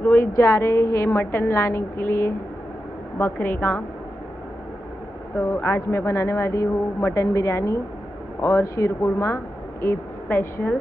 रोहित जा रहे हैं मटन लाने के लिए बकरे का। तो आज मैं बनाने वाली हूँ मटन बिरयानी और शीर कुरमा ईद स्पेशल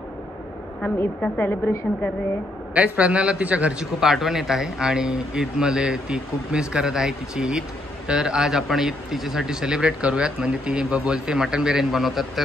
हम ईद का सेलिब्रेशन कर रहे हैं। काहीच प्रज्ञाला तिच्या घरची खूप आठवण येत आहे आणि ईदमध्ये ती खूप मिस करत आहे तिची ईद. तर आज आपण ईद तिच्यासाठी सेलिब्रेट करूयात. म्हणजे ती ब- बोलते मटन बिर्याणी बनवतात. तर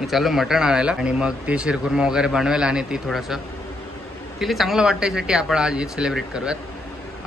मी चालू मटण आणायला आणि मग ते शिरकुर्मा वगैरे बनवायला आणि ती थोडंसं तिला चांगलं वाटायसाठी आपण आज ईद सेलिब्रेट करूयात.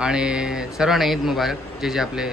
आणि सर्वांना ईद मुबारक. जे जे आपले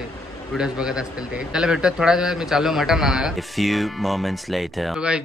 व्हिडिओज बघत असतील ते. त्याला भेटत थोड्या वेळात मी चालू मटण आणायला.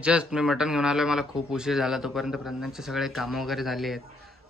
जस्ट मी मटण घेऊन आलोय. मला खूप उशीर झाला तोपर्यंत. प्रज्ञांचे सगळे कामं वगैरे झाले आहेत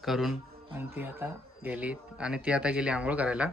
करून. आणि ती आता गेली. आणि ती आता गेली आंघोळ करायला.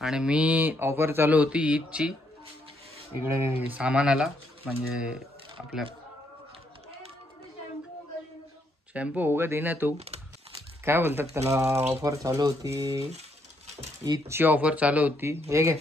आणि मी ऑफर चालू होती ईदची. इकडे सामानाला. म्हणजे आपल्या शॅम्पू उगा दे ना तू. काय बोलतात त्याला? ऑफर चालू होती. ईदची ऑफर चालू होती. हे घे.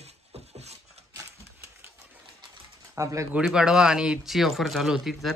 आपल्या गुढीपाडवा आणि ईदची ऑफर चालू होती. तर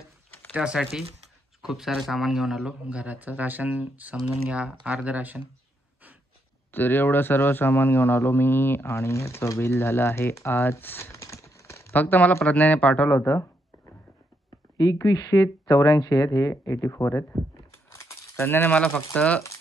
त्यासाठी खूप सारं सामान घेऊन आलो घराचं. राशन समजून घ्या. अर्ध राशन. तर एवढं सर्व सामान घेऊन आलो मी आणि याचं बिल झालं आहे आज. फक्त मला प्रज्ञाने पाठवलं होतं. एकवीसशे चौऱ्याऐंशी आहेत हे एटी फोर आहेत. संध्याने मला फक्त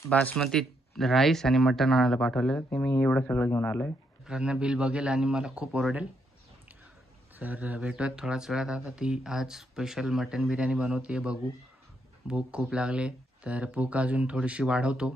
बासमती राईस आणि मटण आणायला पाठवलेलं. ते मी एवढं सगळं घेऊन आलो आहे प्रज्ञा बिल बघेल आणि मला खूप ओरडेल. तर भेटूयात थोड्याच वेळात. आता ती आज स्पेशल मटन बिर्याणी बनवते बघू. भूक खूप लागले तर भूक अजून थोडीशी वाढवतो.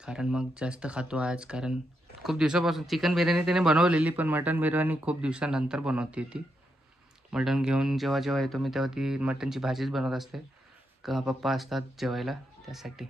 कारण मग जास्त खातो आज. कारण खूप दिवसापासून चिकन बिर्याणी त्याने बनवलेली पण मटन बिर्याणी खूप दिवसानंतर बनवते ती. मटण घेऊन जेव्हा जेव्हा येतो मी तेव्हा ती मटनची भाजीच बनवत असते. का पप्पा असतात जेवायला. त्यासाठी.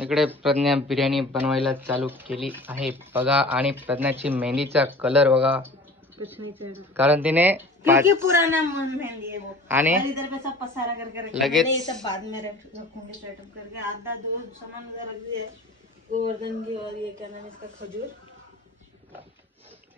इकडे प्रज्ञा बिर्याणी बनवायला चालू केली आहे. बघा आणि प्रज्ञाची मेहंदीचा कलर बघा. कारण तिने पाच क्योंकि पुराना मन मेहंदी है वो. आणि और इधर पे सब पसारा करके रखे लगेच- मैंने ये सब बाद में रख रखूंगी सेटअप करके. आधा दो सामान उधर रख दिया गोवर्धन की और ये क्या नाम इसका खजूर।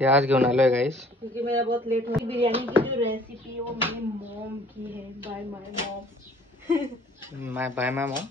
हे आज घेऊन आलोय गाईस क्योंकि मेरा बहुत लेट हो बिरयानी की जो रेसिपी है वो मेरी मॉम की है. By my mom my by my mom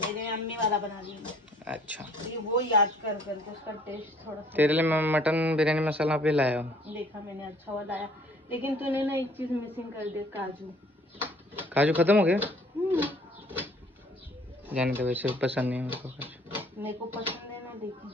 मेरी मम्मी वाला बना दी अच्छा। ये वो याद कर करके उसका टेस्ट थोड़ा तेरे लिए मैं मटन बिरयानी मसाला भी लाया हूँ। देखा मैंने अच्छा वाला आया लेकिन तूने ना एक चीज़ मिसिंग कर दिया काजू। काजू खत्म हो गया? हम्म, जाने तो वैसे पसंद नहीं मेरे को काजू। मेरे को पसंद है ना लेकिन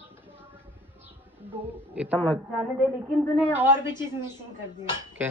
दो इतना मत जाने दे लेकिन तूने और भी चीज़ मिसिंग कर दिया क्या?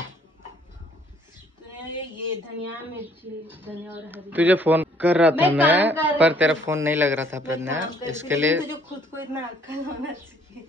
तूने ये ये धनिया मिर्ची धनिया और हरी। तुझे फ़ोन कर रहा था मैं मैं पर तेरा फ़ोन नहीं लग रहा था प्रज्ञा इसके लिए तुझे खुद को इतना अक्ल होना चाहिए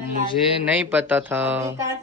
मुझे नहीं पता था।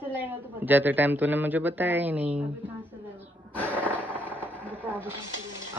लाएगा तो जाते टाइम तूने मुझे बताया ही नहीं। लाएगा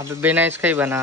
अब बिना इसका ही बना।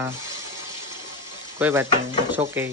कोई बात नहीं इट्स ओके.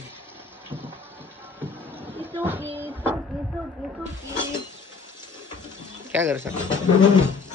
क्या कर सकते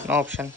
नो ऑप्शन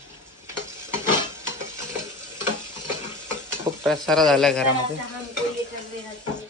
पसारा झालाय घरामध्ये हमको ये कर देना चाहिए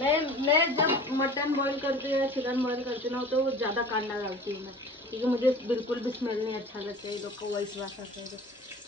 मैं मैं जब मटन बॉईल करती हूँ या चिकन बॉईल करती हूँ ना तो वो ज़्यादा कांदा डालती हूँ मैं क्योंकि मुझे बिल्कुल भी स्मेल नहीं अच्छा लगता है लोग को वॉइस वासा कर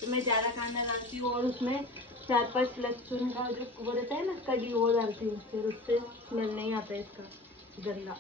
तो मैं ज़्यादा कांदा डालती हूँ और उसमें चार पाँच लहसुन का जो वो रहता है ना कड़ी वो डालती हूँ फिर उससे स्मेल नहीं आता है इसका गंदा।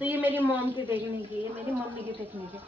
तो ये मेरी मॉम की टेक्निक है ये मेरी मम्मी की टेक्निक है।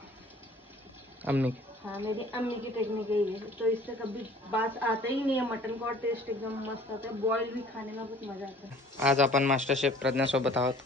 अम्मी हाँ मेरी अम्मी की टेक्निक यही है। तो इससे कभी बात आता ही नहीं है मटन का और टेस्ट एकदम मस्त आता है। बॉईल भी खाने में बहुत मज़ा आता है। आज आपण मास्टर शेफ प्रज्ञा सोबत आहोत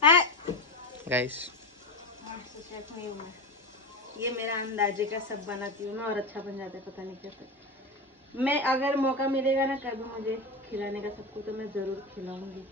गाईस मास्टर शेफ नहीं हूँ ये मेरा अंदाजे का सब बनाती हूँ ना और अच्छा बन जाता है पता नहीं कैसे। मैं अगर मौका मिलेगा ना कभी मुझे खिलाने का सबको तो मैं ज़रूर खिलाऊँगी।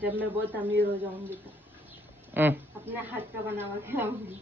जब मैं बहुत अमीर हो जाऊँगी तो। अपने हाथ का बना हुआ खिलाऊँगी।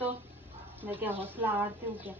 तो मैं क्या हौसला हारती हूँ क्या?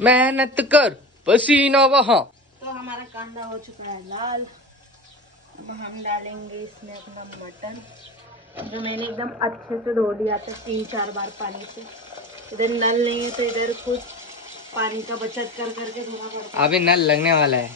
मेहनत कर पसीना वहाँ तो हमारा कांदा हो चुका है लाल। अब हम डालेंगे इसमें अपना मटन जो मैंने एकदम अच्छे से धो लिया था तीन चार बार पानी से। इधर नल नहीं है तो इधर खुद पानी का बचत कर करके धोना पड़ता अभी नल लगने वाला है।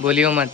बोलियो मत।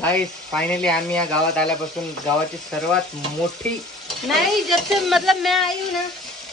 गाईस फायनली आम्ही या गावात आल्यापासून गावाची सर्वात मोठी नहीं जब से मतलब मैं आई हूँ ना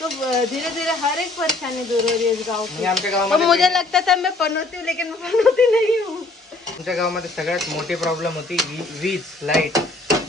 तो धीरे धीरे हर एक परेशानी दूर हो रही है इस गाँव म्हणजे की। आमच्या तो गावामध्ये मुझे लगता था मैं पनौती हूँ लेकिन मैं पनौती नहीं हूँ। आमच्या गावामध्ये सगळ्यात मोठी प्रॉब्लेम होती वी- वीज लाइट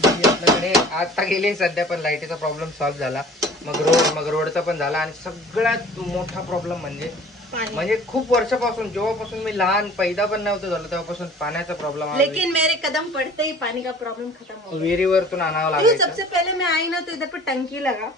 आपल्याकडे आता गेले सध्या पण लाईटीचा प्रॉब्लेम सॉल्व्ह झाला. मग रोड मग रोडचा पण झाला. आणि सगळ्यात मोठा प्रॉब्लेम म्हणजे पानी म्हणजे खूप वर्षापासून जेव्हापासून मी लहान पैदा पण नव्हतं झालं तेव्हापासून पाण्याचा प्रॉब्लेम लेकिन मेरे कदम पड़ते ही पानी का प्रॉब्लम खत्म हो गया। विहिरीवरतून आणावं तो लागायचं. सबसे पहले मैं आई ना तो इधर पे टंकी लगा।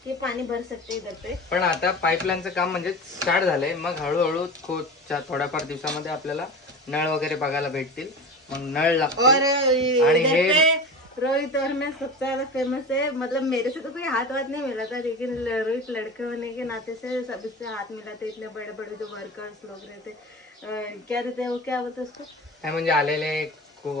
ये पानी भर सकते हैं इधर पे. पण आता पाईपलाईनचं काम म्हणजे स्टार्ट झालंय. मग हळूहळू खो- च्या थोड्याफार दिवसामध्ये आपल्याला नळ वगैरे बघायला भेटतील. मग नळ और इधर पे रोहित और मैं सबसे ज्यादा फेमस है. मतलब मेरे से तो कोई हाथ वाथ नहीं मिला था लेकिन ल- रोहित लड़के होने के नाते से सबसे हाथ मिला था. इतने बड़े बड़े जो वर्कर्स लोग रहते अ, क्या रहते हैं वो क्या बोलते हैं उसको? काय म्हणजे आलेले खूप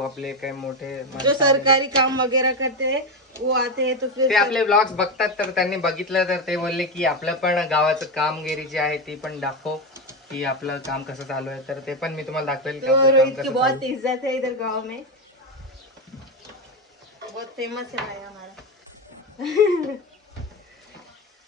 आपले काही मोठे जो माणसं सरकारी काम वगैरह करते हैं आते हैं तो आपले ब्लॉग्स बघतात तर त्यांनी बघितलं तर ते बोलले की आपलं पण गावाचं कामगिरी जी आहे ती पण दाखव की आपलं काम कसं चालू आहे. तर ते पण मी तुम्हाला दाखवेल की तो आपलं काम रोहित की कसं बहुत चालू इज्जत है इधर गांव में। बहुत फेमस है भाई हमारा।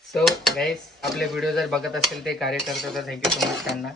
सो गाईस आपले व्हिडिओ जर बघत असतील ते कार्यकर्ते तर थँक्यू सो मच त्यांना.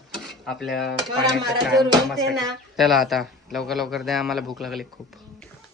आपल्या रोहित है कामासाठी. ना. चला आता लवकर लवकर द्या आम्हाला भूक लागली खूप.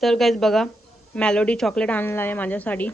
तर काहीच बघा मॅलोडी चॉकलेट आणला आहे माझ्यासाठी.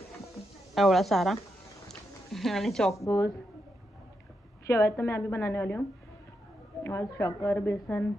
एवढा सारा. आणि चॉकोस शेवाय तो मैं अभी बनाने वाली हूँ. और शक्कर, बेसन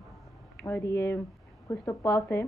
और ये कुछ तो पफ है.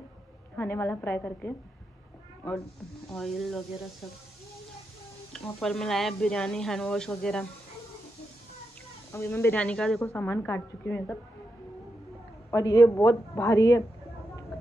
खाने वाला फ्राई करके. और ऑयल वगैरह सब. और फल लाया बिरयानी हैंड वॉश वगैरह. अभी मैं बिरयानी का देखो सामान काट चुकी हूँ सब और ये बहुत भारी है.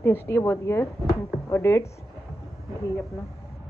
टेस्टी है, बहुत ये और डेट्स घी अपना।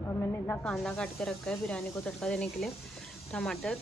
और मैंने इतना कांदा काट के रखा है बिरयानी को तड़का देने के लिए। टमाटर।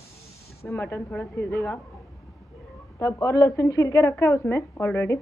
में मटन थोड़ा सीजेगा। तब और लहसुन छील के रखा है उसमें ऑलरेडी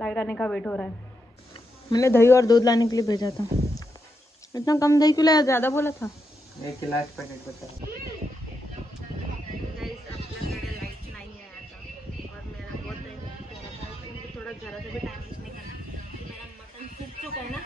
लाइट आने का वेट हो रहा है। मैंने दही और दूध लाने के लिए भेजा था। इतना कम दही क्यों लाया? ज़्यादा बोला था। एक गिलास पॅकेट बचा। लाइट नहीं आया था। और मेरा बहुत टाइम हो रहा था तो मुझे थोड़ा ज़रा सा भी टाइम वेस्ट नहीं करना। मेरा मटन सीख चुका है ना।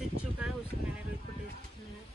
सीख चुका है उसको मैंने रोहित को टेस्ट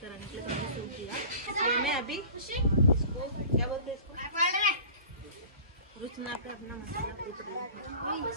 कराने के लिए मैंने सूख दिया इसलिए मैं अभी इसको, क्या बोलते हैं इसको? रुचना पे अपना मसाला कूट रही हूँ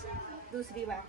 दूसरी बार।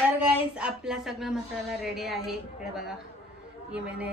तर गाईस आपला सगळा मसाला रेडी आहे. इकडे बघा ये मैंने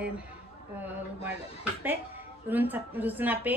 रुचना पे.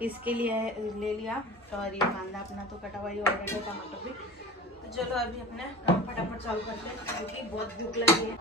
पीस के लिए ले लिया। और ये कांदा अपना तो कटा हुआ ही ऑलरेडी टमाटर भी। तो चलो अभी अपने फटाफट चालू करते हैं, क्योंकि बहुत भूख लगी है।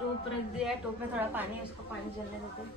टोप रख दिया है टोप में थोड़ा पानी है, उसको पानी जलने देते हैं।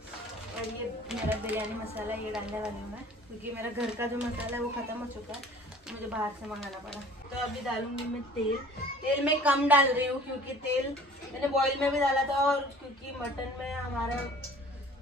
और ये मेरा बिरयानी मसाला, ये डालने वाली हूँ मैं, क्योंकि मेरा घर का जो मसाला है वो ख़त्म हो चुका है मुझे बाहर से मंगाना पड़ा। तो अभी डालूँगी मैं तेल। तेल में कम डाल रही हूँ, क्योंकि तेल मैंने बॉईल में भी डाला था और क्योंकि मटन में हमारा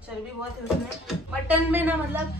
चर्बी बहुत है उसमें। मटन में ना मतलब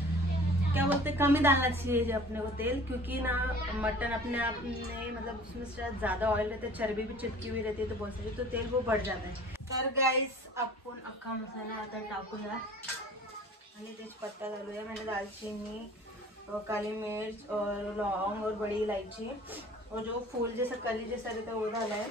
क्या बोलते हैं, कम ही डालना चाहिए जो अपने को तेल, क्योंकि ना मटन अपने आप में मतलब उसमें शायद ज़्यादा ऑयल रहता है, चर्बी भी चिपकी हुई रहती है तो बहुत सारी तो तेल वो बढ़ जाता है। तर गाईस आपण अख्खा मसाला आता टाकूया आणि तेजपत्ता घालूया मैंने दालचीनी और काली मिर्च और लौंग और बड़ी इलायची और जो फूल जैसा, कली जैसा रहता है वो डाला है।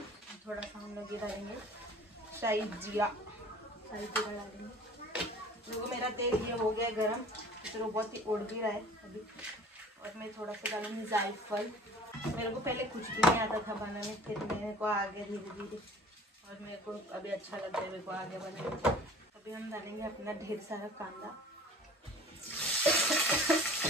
थोड़ा सा हम लोग ये डालेंगे। शाही जीरा शाही जीरा डालेंगे। देखो मेरा तेल ये हो गया गरम वो बहुत ही उड़ भी रहा है अभी। और मैं थोड़ा सा डालूँगी जायफल मेरे को पहले कुछ भी नहीं आता था बनाने, फिर मेरे को आ गया धीरे धीरे और मेरे को अभी अच्छा लगता है, मेरे को आगे बनाने अभी हम डालेंगे अपना ढेर सारा कांदा।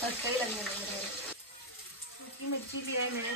तो ही लगने सूखी मिर्ची भी है मैंने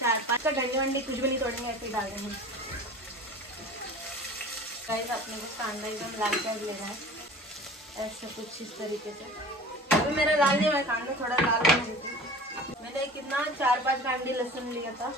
चार पाँच का डंडी वंडी कुछ भी नहीं तोड़ेंगे, ऐसे ही डाल देंगे। गाइस अपने को कांदा एकदम लाल कर लेना है। ऐसे कुछ इस तरीके से। अभी मेरा लाल नहीं हुआ कांदा थोड़ा लाल हूँ। मैंने कितना चार पाँच कांडी लहसुन लिया था।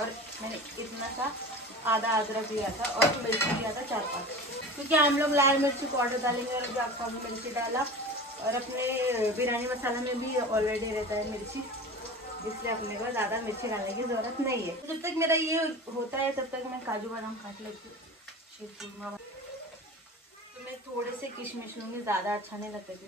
और मैंने इतना सा आधा अदरक लिया था और मिर्ची लिया था चार पाँच। क्योंकि हम लोग लाल मिर्ची पाउडर डालेंगे और जो आपका मिर्ची डाला और अपने बिरयानी मसाला में भी ऑलरेडी रहता है मिर्ची। इसलिए अपने को ज़्यादा मिर्ची डालने की ज़रूरत नहीं है। जब तक मेरा ये होता है, तब तक मैं काजू बादाम काट लेती हूँ। तो मैं थोड़े से किशमिश लूँगी ज़्यादा अच्छा नाही लगता ते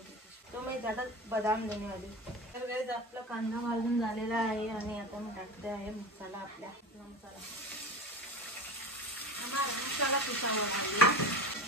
तो मी ज़्यादा बदाम देणे वाली तर guys, आपला कांदा आता मी टाकते आहे मसाला आपल्या आपला मसाला. हमारा मसाला पिसा हुआ डालिए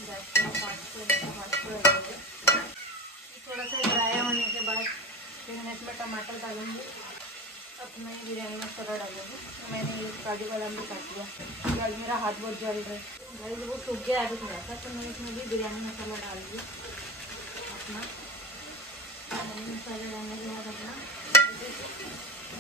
गैस को फास्ट फास्ट थोड़ा सा ड्राई होने के बाद फिर मैं इसमें टमाटर डालूँगी अपना ही बिरयानी मसाला डालूँगी मैंने ये काजू बादाम भी काट दिया आज मेरा हाथ बहुत जल रहा है। भाई, वो सूख गया अभी थोड़ा सा तो मैं इसमें भी बिरयानी मसाला डाल दी अपना। बिरयानी मसाला डालने के बाद अपना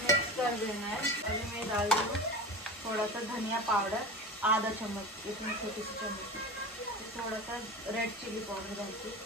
मिक्स कर देना है। अभी मैं डाल हूँ थोड़ा सा धनिया पाउडर, आधा चम्मच, इतनी छोटी सी चम्मच। थोड़ा सा रेड चिली पाउडर डालती हूँ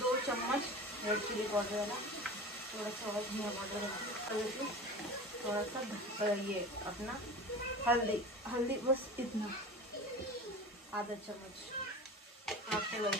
दो चम्मच रेड चिली पाउडर वाला। थोड़ा सा और धनिया पाउडर डालती हूँ थोड़ा सा ये अपना हल्दी हल्दी बस इतना। आधा चम्मच। हाफ़ टेबल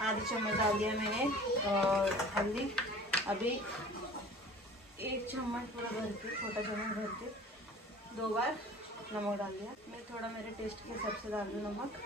आधी चम्मच डाल दिया मैंने, और हल्दी। अभी एक चम्मच पूरा भर के, छोटा चम्मच भर के, दो बार नमक डाल दिया। मैं थोड़ा मेरे टेस्ट के हिसाब से डाल दूँ नमक।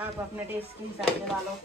आप अपने टेस्ट के हिसाब से डालो।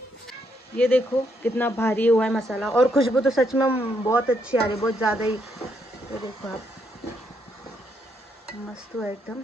ये देखो कितना भारी हुआ है मसाला। और खुशबू तो सच में बहुत अच्छी आ रही है बहुत ज़्यादा ही। ये देखो आप। मस्त हुआ एकदम।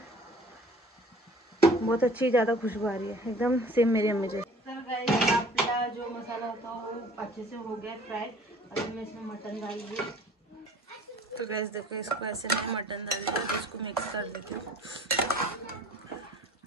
बहुत अच्छी ज़्यादा खुशबू आ रही है। एकदम सेम मेरी अम्मी जैसी। आपका जो मसाला होता है वो अच्छे से हो गया फ्राई अभी मैं इसमें मटन डाल दी तो गैस देखो इसको ऐसे मैं मटन डाल दिया तो इसको मिक्स कर देती हूँ।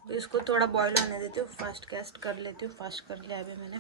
तो इसको थोड़ा बॉईल होने देती हूँ। फास्ट गैस कर लेती हूँ। फास्ट कर लिया अभी मैंने।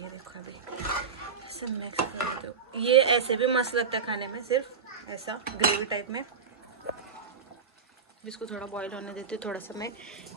ये देखो अभी। ऐसे मिक्स कर हूँ। ये ऐसे भी मस्त लगता है खाने में, सिर्फ़ ऐसा ग्रेवी टाइप में। इसको थोड़ा बॉईल होने देती हूँ, थोड़ा सा मैं।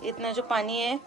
इतना जो पानी है,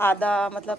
आधा मतलब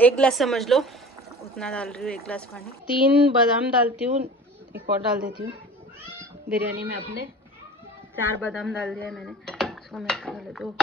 एक गिलास समझ लो। उतना डाल रही हूँ, एक गिलास पानी। तीन बादाम डालती हूँ, एक और डाल देती हूँ। बिरयानी में अपने चार बादाम डाल दिया मैंने। इसको मिक्स कर लेती हूँ।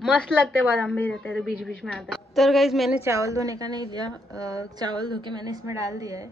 मस्त लगते बादाम भी रहते हैं तो बीच बीच में आता है। तो गाइज़ मैंने चावल धोने का नहीं लिया चावल धो के मैंने इसमें डाल दिया है।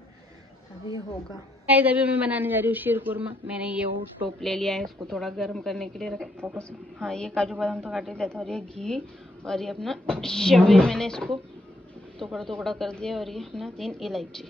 अभी ये होगा। गाइस अभी मैं बनाने जा रही हूँ शीर कुरमा। मैंने ये वो टोप ले लिया है इसको थोड़ा गर्म करने के लिए रख फोकस हाँ ये काजू बादाम तो काट ही लिया था और ये घी और ये अपना शबी मैंने इसको टुकड़ा टुकड़ा कर दिया और ये अपना तीन इलायची।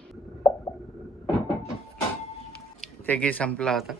ते घी संपला होता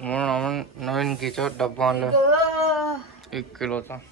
म्हणून नवीन घीचा डब्बा आणला एक किलोचा वो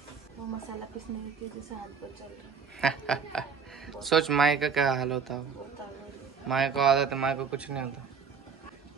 मसाला पीसने की जैसे हाथ पर चल रहा सोच माए का क्या हाल होता है। माए को आदत है माए को कुछ नहीं होता।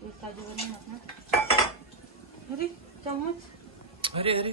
ये अरे चम्मच। अरे अरे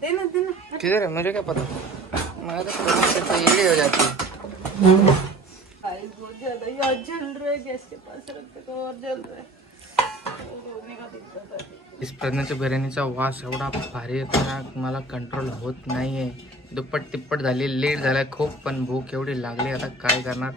देना देना। किधर है? मुझे क्या पता? मैं तो था ये हो जाती है। गाइस बहुत ज़्यादा याद जल रहा है गैस के पास रखते तो और जल रहा है। दिक्कत इस प्रज्ञाच्या बिर्याणीचा वास एवढा भारी येतो ना मला कंट्रोल होत नाही आहे दुप्पट तिप्पट झाली लेट झाला खूप पण भूक एवढी लागली आता काय करणार?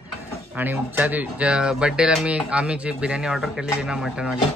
आणि ज्या दिव ज्या बड्डेला मी आम्ही जी बिर्याणी ऑर्डर केलेली ना मटनवाली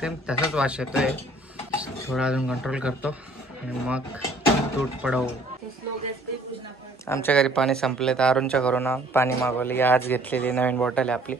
सेम तसाच वास येतो आहे थोडा अजून कंट्रोल करतो. आणि मग तूट पडव. आमच्या घरी पाणी संपले तर अरुणच्या घरून पाणी मागवले. आज घेतलेली नवीन बॉटल आहे आपली.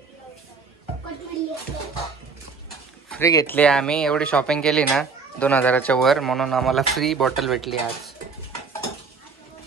फ्री घेतली आहे आम्ही. एवढी शॉपिंग केली ना दोन हजाराच्या वर म्हणून आम्हाला फ्री बॉटल भेटली आज.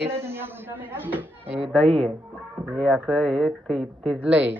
हे दही आहे. हे असं हे थि थिजलंय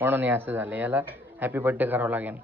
म्हणून हे असं झालं याला हॅपी बर्थडे करावं लागेल.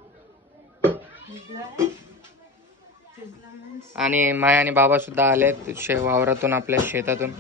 आणि माय आणि बाबा सुद्धा आलेत. शे वावरातून आपल्या शेतातून.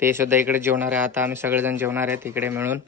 ते सुद्धा इकडे जेवणार आहे. आता आम्ही सगळेजण जेवणार आहेत इकडे मिळून.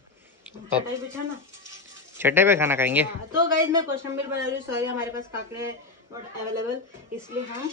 चटई पे खाना खाएँगे। हाँ, तो गाइस मैं कोशंबीर बना रही हूँ। सॉरी हमारे पास काकड़े नॉट अवेलेबल इसलिए हम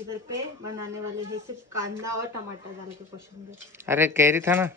इधर पे बनाने वाले हैं सिर्फ़ कांदा और टमाटर डाल के कोशंबीर अरे कैरी था ना?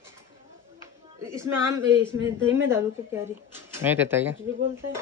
इसमें आम इसमें दही में डालू क्या कैरी? नहीं देता क्या? कुछ भी बोलते हैं।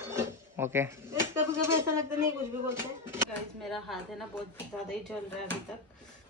ओके। इस कभी कभी ऐसा लगता नहीं कुछ भी बोलते हैं। गाइस मेरा हाथ है ना बहुत ज़्यादा ही जल रहा है अभी तक।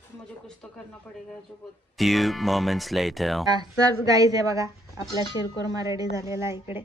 तो मुझे कुछ तो करना पड़ेगा जो बहुत Few moments later. Sir guys आहे बघा. आपला शिरकुरमा रेडी झालेला आहे इकडे.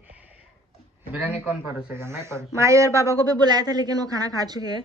बिरयानी कौन परोसेगा मैं परोस माई और पापा को भी बुलाया था लेकिन वो खाना खा चुके हैं।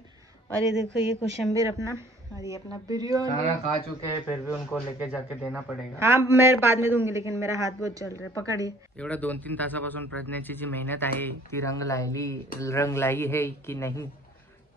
और ये देखो ये कोशंबीर अपना और ये अपना बिरयानी। खाना खा चुके हैं फिर भी उनको लेके जाके देना पड़ेगा। हाँ मैं बाद में दूँगी लेकिन मेरा हाथ बहुत चल रहा है पकड़िए एवढ्या दोन तीन तासापासून प्रज्ञाची जी मेहनत आहे ती रंग लायली रंग लाई है की नाही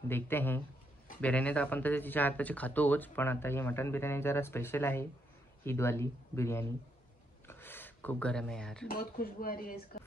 देखते हैं. बिर्याणी तर आपण तसे चार त्याचे खातोच पण आता ही मटन बिर्याणी जरा स्पेशल आहे ईदवाली बिर्याणी खूप गरम आहे यार. बहुत खुशबू आ रही है इसका।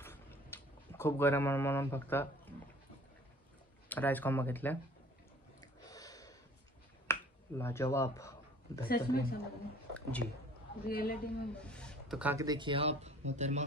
खूप गरम आहे म्हणून फक्त राईस कॉम्बो घेतल्या. लाजवाब. जी. तो खा के देखिए आप. मोहतरमा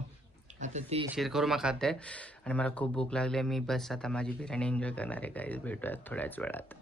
आता ती शिरखुर्मा खाते. आहे आणि मला खूप भूक लागली आहे. मी बस आता माझी बिर्याणी एन्जॉय करणार आहे काही भेटूयात थोड्याच वेळात.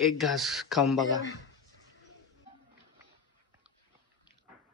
एक घास खाऊन बघा.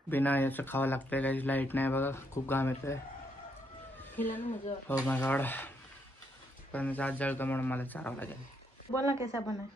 बिना याचं खावं लागतंय काही लाइट नाही बघा खूप घाम येतोय मुझे. हो। माय गॉड पण जात जळतं म्हणून मला चारावं लागेल बोल ना कैसा बना है?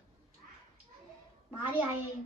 भारी आहे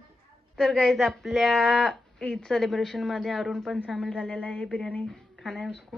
तर गाईज आपल्या ईद सेलिब्रेशनमध्ये अरुण पण सामील झालेला आहे बिरयानी खाना है उसको।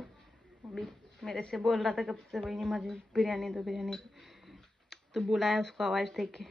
अभी मेरे से बोल रहा था कब से वही मुझे बिरयानी दो बिरयानी तो बुलाया उसको आवाज़ दे के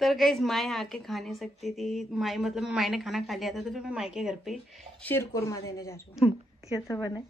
तर गाइज़ माई आके खा नहीं सकती थी माई मतलब माई ने खाना खा लिया था तो फिर मैं माई के घर पे शीर कोरमा देने जा रही हूँ। कैसा बना।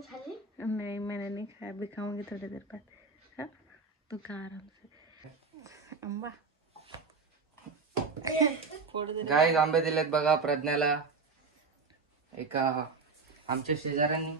खाल्ली नहीं मैंने नहीं खाया अभी खाऊँगी थोड़ी देर बाद। हाँ तो खा आराम से अम्बा गाय आंबे दिलेत बघा प्रज्ञाला। एका आमच्या शेजाऱ्यांनी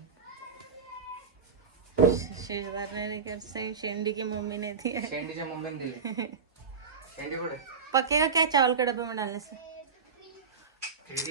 शेंडी की मम्मी ने दी है शेंडीच्या मम्मीने दिले शेंडी कुठे पकेगा क्या चावल के डब्बे में डालने से?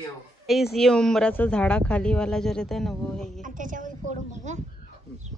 हो इस ये झाडा खाली वाला जो रहता है ना वो है ये। आणि त्याच्यामध्ये फोडून बघा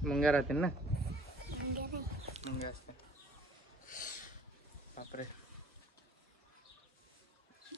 मुंग्या राहतील ना?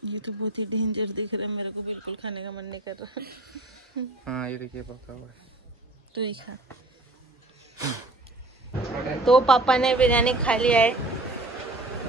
ये तो बहुत ही डेंजर दिख रहा है मेरे को बिल्कुल खाने का मन नहीं कर रहा। हा ये देखिए पका हुआ है। तो ही खा। तो पापा ने बिरयानी खा लिया है।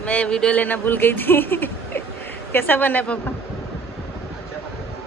मैं वीडियो लेना भूल गई थी। कैसा बना है पापा?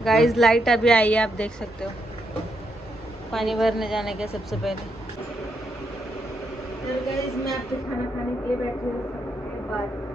गाइस लाइट अभी आई है आप देख सकते हो। पानी भरने जाने के सबसे पहले। गाइस मैं आपके खाना खाने के लिए बैठी हूँ। बाद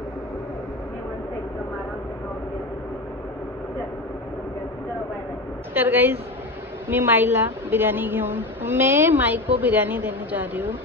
मैं माईला बिर्याणी घेऊन. मी माई को बिर्याणी देणे जा रही हूँ.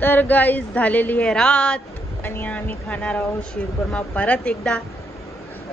तर गाईज झालेली आहे रात. आणि आम्ही खाणार आहोत शिरकुर्मा परत एकदा.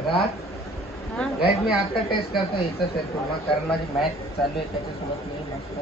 रात? हा? गाईज मी आता टेस्ट करतो इथं शेरकुर्मा कारण माझी मॅच चालू आहे त्याच्यासोबत मी मस्त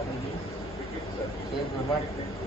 शेरकुर्मा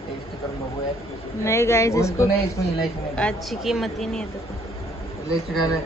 टेस्ट करून बघूया. नहीं गाइज़ तो इसको नहीं इसमें इलायची नहीं. अच्छी कीमत ही नहीं है तो इलायची डाले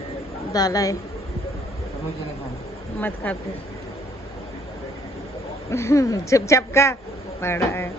डाला है तो मुझे नहीं खाना मत खा फिर चुपचाप का। पड़ा है।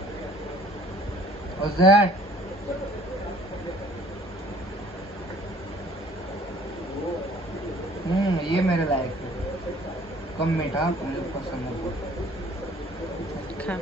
हम्म ये मेरे लायक है। कम मीठा मुझे पसंद है खा।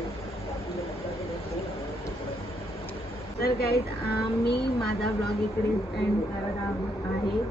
तर गाईज मी माझा ब्लॉग इकडे एंड करत आहो- आहे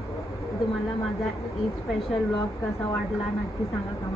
तुम्हाला माझा स्पेशल ब्लॉग कसा वाटला नक्की सांगा कमेंटमध्ये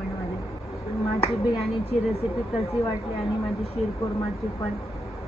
माझी बिर्याणीची रेसिपी कशी वाटली आणि माझी शीरकोरमाची पण.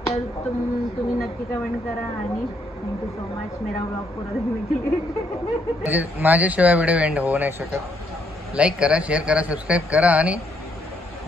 तर तुम तुम्ही नक्की कमेंट करा आणि थँक्यू सो मच मेरा ब्लॉग पूरा देखने के लिए. म्हणजे माझ्याशिवाय व्हिडिओ एंड होऊ नाही शकत. लाईक करा शेअर करा सबस्क्राईब करा आणि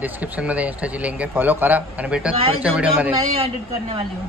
डिस्क्रिप्शनमध्ये इंस्टाची लिंक आहे. फॉलो करा आणि भेटत पुढच्या व्हिडिओमध्ये मैं एडिट करने वाली हूँ.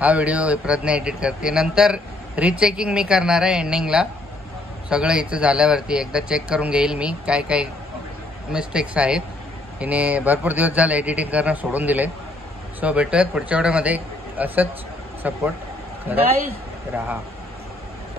हा व्हिडिओ प्रज्ञा एडिट करते. नंतर रिचेकिंग मी करणार आहे एंडिंगला सगळं इथं झाल्यावरती एकदा चेक करून घेईल मी काय काय मिस्टेक्स आहेत. हिने भरपूर दिवस झाले एडिटिंग करणं सोडून दिले. सो भेटूयात पुढच्या व्हिडिओमध्ये. असंच सपोर्ट करत गाइस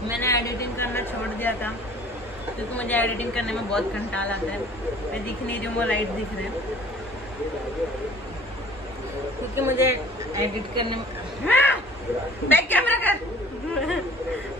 मैंने एडिटिंग करना छोड़ दिया था. क्योंकि मुझे एडिटिंग करने में बहुत कंटाल आता है. मैं दिख नहीं रही हूँ वो लाइट दिख रहे हैं. क्योंकि मुझे एडिट करने में बैक कैमरा कर!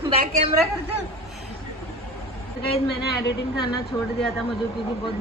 बैक कैमरा कर चल तो मैंने एडिटिंग करना छोड़ दिया था मुझे क्योंकि बहुत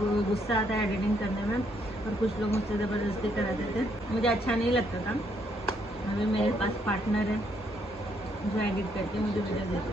गुस्सा आता है एडिटिंग करने में और कुछ लोग मुझसे ज़बरदस्ती कराते थे मुझे अच्छा नहीं लगता था। अभी मेरे पास पार्टनर है जो एडिट करके मुझे वीडियो देते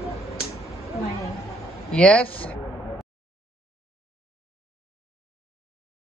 यस